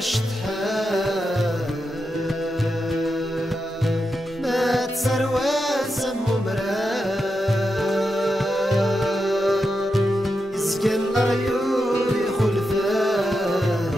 شتحال ما تسروى سمو مران يسكن العيون يخلفان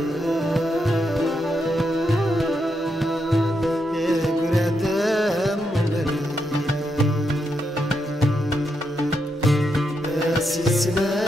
يا قرادة مران ما سيسلا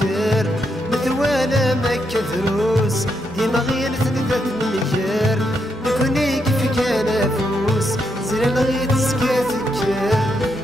كار مثوالا ما كثروس ديما غير من خير نكوني كيف كان فوس زرن غيت سكاتي كار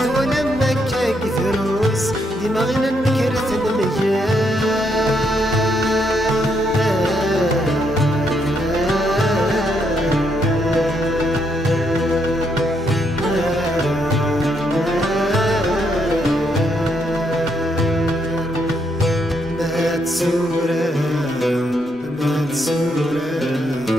مثوالا ما كثروس ديما غير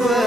world.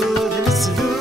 to this room.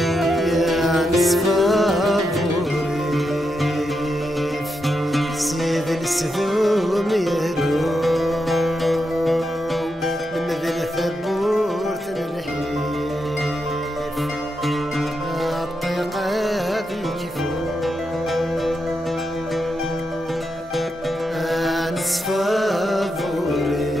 meus favores.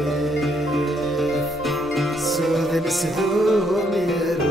Sou miro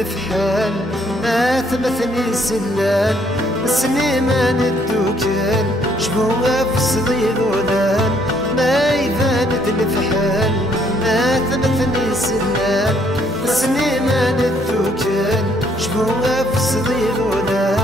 يفاند الفحال آثمثني سلال اسمي ما ندوكل شبوها في صديد وذان ما يفاند الفحال آثمثني سلال اسمي ما ندوكل شبوها في صديد يفاند